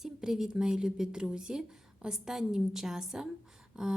Всім привіт, мої любі друзі! Останнім часом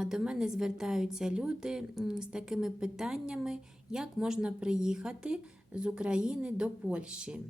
до мене звертаються люди з такими питаннями, як можна приїхати з України до Польщі.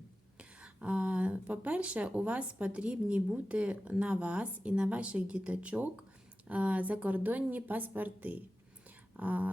По-перше, у вас потрібні бути на вас і на ваших діточок закордонні паспорти.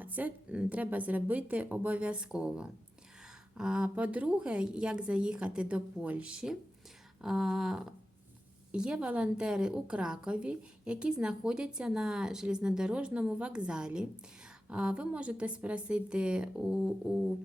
Це треба зробити обов'язково. По-друге, як заїхати до Польщі? Є волонтери у Кракові, які знаходяться на железнодорожному вокзалі. Ви можете спросити у, у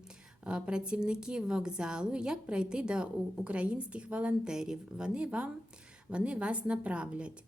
працівників вокзалу, як пройти до українських волонтерів. Вони, вам, вони вас направлять.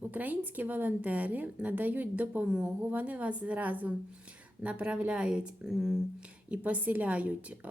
Українські волонтери надають допомогу, вони вас зразу направляють і поселяють е,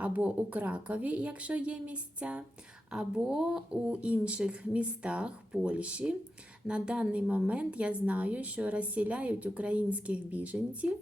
або у Кракові, якщо є місця, або у інших містах Польщі. На даний момент я знаю, що розселяють українських біженців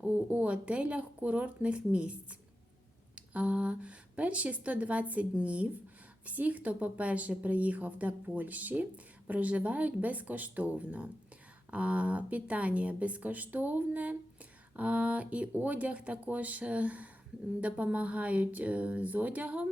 у, у отелях курортних місць. А, перші 120 днів всі, хто, по-перше, приїхав до Польщі, проживають безкоштовно. А, питання безкоштовне, а, і одяг також е, допомагають е, з одягом.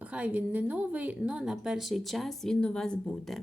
Хай він не новий, але на перший час він у вас буде.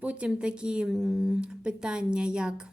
Потім такі питання, як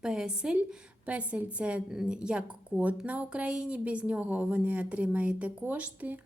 песель. Песель це як код на Україні, без нього ви не отримаєте кошти.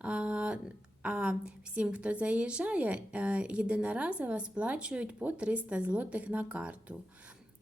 А, а всім, хто заїжджає, е, єдиноразово сплачують по 300 злотих на карту.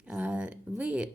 Е, Ви, е,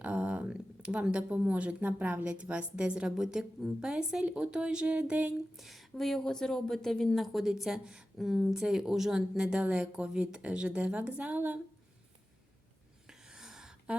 вам допоможуть, направлять вас, де зробити песель у той же день. Ви його зробите. Він знаходиться цей ужонт недалеко від ЖД вокзала.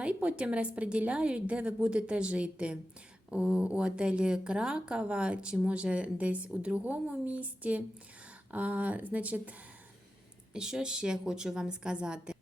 І потім розподіляють, де ви будете жити. У, отелі Кракова чи може десь у другому місті. Значить, що ще хочу вам сказати?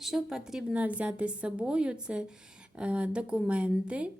Що потрібно взяти з собою? Це е, документи,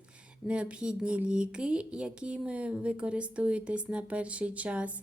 необхідні ліки, якими ви користуєтесь на перший час.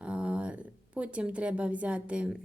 Е, потім треба взяти,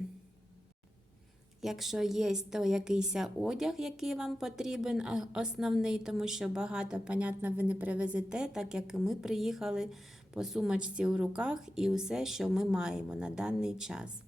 якщо є, то якийсь одяг, який вам потрібен, основний, тому що багато, понятно, ви не привезете, так як і ми приїхали по сумочці у руках і усе, що ми маємо на даний час.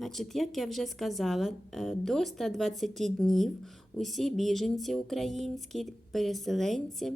Значить, як я вже сказала, е, до 120 днів усі біженці українські, переселенці,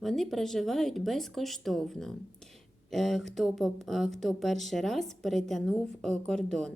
вони проживають безкоштовно, е, хто, е, хто перший раз перетягнув е, кордон.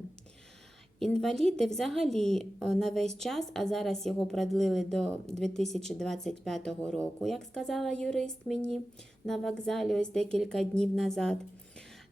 Інваліди взагалі на весь час, а зараз його продлили до 2025 року, як сказала юрист мені на вокзалі ось декілька днів назад.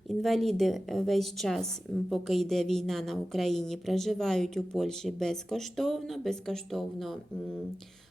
Інваліди е, весь час, поки йде війна на Україні, проживають у Польщі безкоштовно, безкоштовно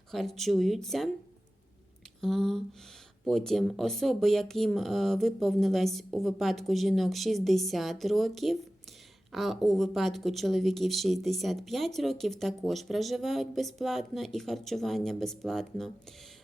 харчуються. Потім особи, яким е, виповнилось у випадку жінок 60 років, а у випадку чоловіків 65 років також проживають безплатно і харчування безплатно.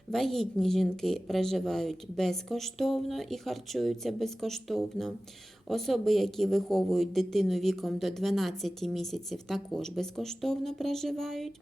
Вагітні жінки проживають безкоштовно і харчуються безкоштовно. Особи, які виховують дитину віком до 12 місяців, також безкоштовно проживають.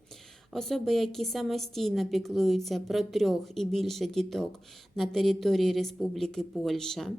Особи, які самостійно піклуються про трьох і більше діток на території Республіки Польща.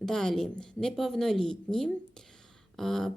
Далі неповнолітні.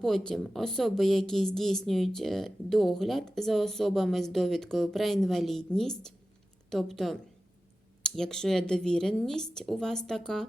Потім особи, які здійснюють е, догляд за особами з довідкою про інвалідність. Тобто, якщо є довіреність у вас така.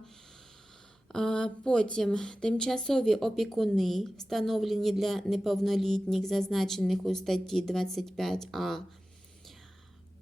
Потім тимчасові опікуни, встановлені для неповнолітніх, зазначених у статті 25а,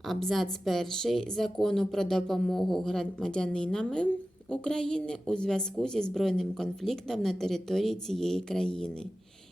абзац 1 закону про допомогу громадянинами України у зв'язку зі збройним конфліктом на території цієї країни.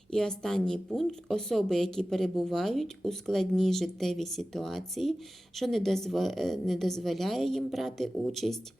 І останній пункт особи, які перебувають у складній життєвій ситуації, що е, не дозволяє їм брати участь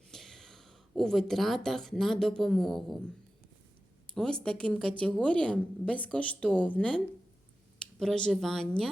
у витратах на допомогу. Ось таким категоріям безкоштовне проживання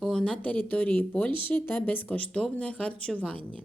на території Польщі та безкоштовне харчування.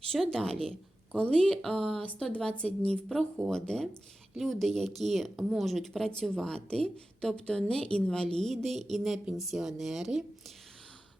Що далі? Коли е, 120 днів проходить, люди, які можуть працювати, тобто не інваліди і не пенсіонери,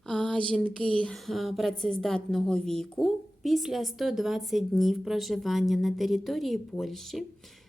а жінки е, працездатного віку після 120 днів проживання на території Польщі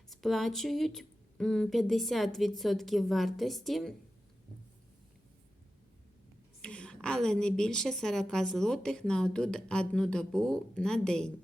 сплачують 50% вартості, але не більше 40 злотих на одну, одну добу на день.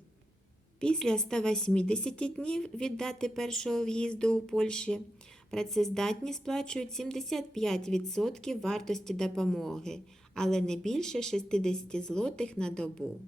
Після 180 днів від дати першого в'їзду у Польщі працездатні сплачують 75% вартості допомоги, але не більше 60 злотих на добу.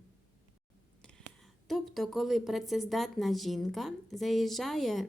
Тобто, коли працездатна жінка заїжджає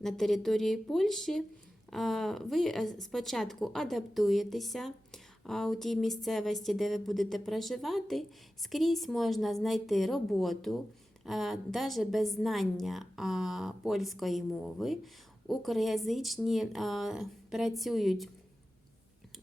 на територію Польщі, ви е, спочатку адаптуєтеся у тій місцевості, де ви будете проживати, скрізь можна знайти роботу, навіть без знання польської мови. Україноязичні а, працюють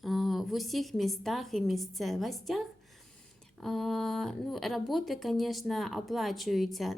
в усіх містах і місцевостях. Ну, роботи, звісно, оплачуються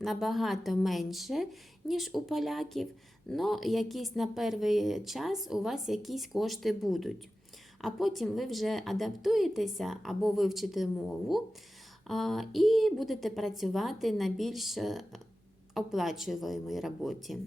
набагато менше, ніж у поляків, але якісь на перший час у вас якісь кошти будуть. А потім ви вже адаптуєтеся або вивчите мову і будете працювати на більш е, оплачуваємій роботі.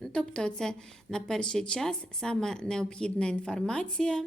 Ну, Тобто, це на перший час саме необхідна інформація.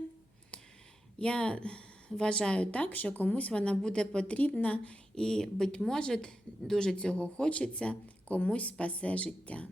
Я вважаю так, що комусь вона буде потрібна і, быть може, дуже цього хочеться, комусь спасе життя.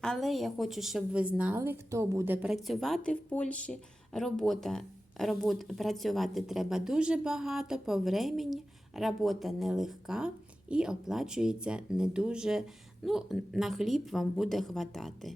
Але я хочу, щоб ви знали, хто буде працювати в Польщі. Робота, робот, працювати треба дуже багато по времені, робота нелегка і оплачується не дуже, ну, на хліб вам буде хватати.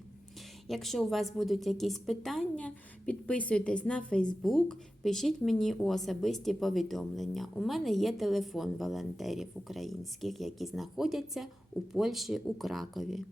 Якщо у вас будуть якісь питання, підписуйтесь на Facebook, пишіть мені у особисті повідомлення. У мене є телефон волонтерів українських, які знаходяться у Польщі у Кракові.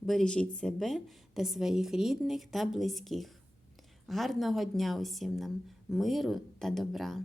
Бережіть себе та своїх рідних та близьких. Гарного дня усім нам, миру та добра!